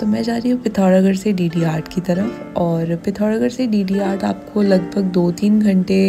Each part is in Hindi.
तो मैं जा रही हूँ पिथौरागढ़ से डी डी आर्ट की तरफ़ और पिथौरागढ़ से डी डी आर्ट आपको लगभग दो तीन घंटे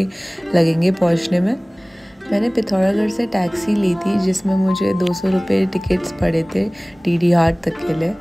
लगेंगे पहुँचने में। मैंने पिथौरागढ़ से टैक्सी ली थी जिसमें मुझे दो सौ रुपये टिकट्स पड़े थे डी डी आर्ट तक के लिए।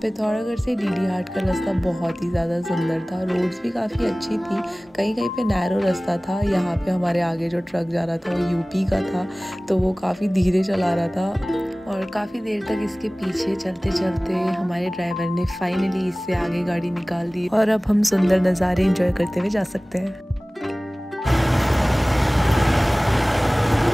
पिथौरागढ़ से डी डी हाट का रास्ता बहुत ही ज़्यादा सुंदर था, रोड्स भी काफ़ी अच्छी थी। कहीं कहीं पे नैरो रास्ता था, यहाँ पे हमारे आगे जो ट्रक जा रहा था वो यूपी का था तो वो काफ़ी धीरे चला रहा था। और काफ़ी देर तक इसके पीछे चलते चलते हमारे ड्राइवर ने फाइनली इससे आगे गाड़ी निकाल दी और अब हम सुंदर नज़ारे इंजॉय करते हुए जा सकते हैं।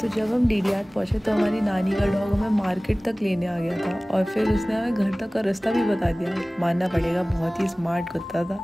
तो जब हम डी डी आर्ट पहुँचे तो हमारी नानी का डॉग हमें मार्केट तक लेने आ गया था और फिर उसने हमें घर तक का रास्ता भी बता दिया। मानना पड़ेगा, बहुत ही स्मार्ट कुत्ता था।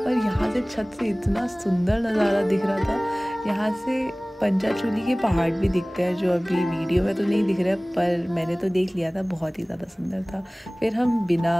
और यहाँ से छत से इतना सुंदर नज़ारा दिख रहा था। यहाँ से पंचाचूली के पहाड़ भी दिखते हैं, जो अभी वीडियो में तो नहीं दिख रहा, पर मैंने तो देख लिया था, बहुत ही ज़्यादा सुंदर था। फिर हम बिना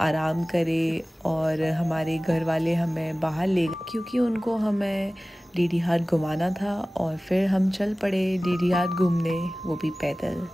आराम करे और हमारे घर वाले हमें बाहर ले गए। क्योंकि उनको हमें डी डी हाट घुमाना था और फिर हम चल पड़े डी डी हाट घूमने, वो भी पैदल।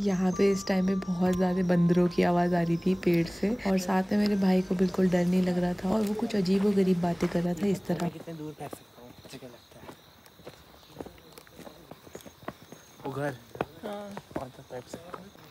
यहाँ पे इस टाइम पे बहुत ज़्यादा बंदरों की आवाज़ आ रही थी पेड़ से और साथ में मेरे भाई को बिल्कुल डर नहीं लग रहा था और वो कुछ अजीब व गरीब बातें कर रहा था इस तरह। कितने दूर सकता हूँ मुझे क्या लगता है वो घर? हाँ।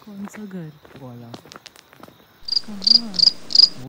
कौन सा घर? वाला कहाँ?